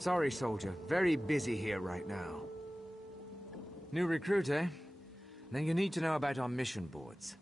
Sorry, soldier. Very busy here right now. New recruit, eh? Then you need to know about our mission boards.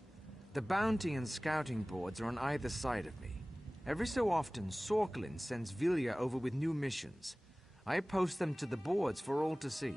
The bounty and scouting boards are on either side of me. Every so often, Sorklin sends Vilya over with new missions. I post them to the boards for all to see.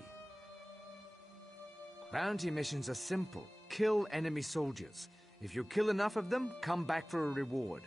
Bounty missions are simple. Kill enemy soldiers. If you kill enough of them, come back for a reward.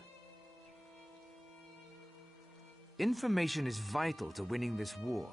Information is vital to winning this war.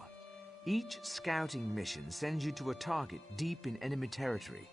Each scouting mission sends you to a target deep in enemy territory.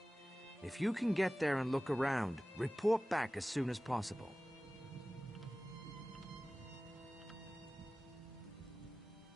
If you can get there and look around, report back as soon as possible.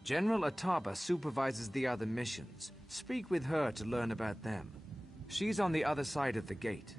General Ataba supervises the other missions. Speak with her to learn about them. She's on the other side of the gate.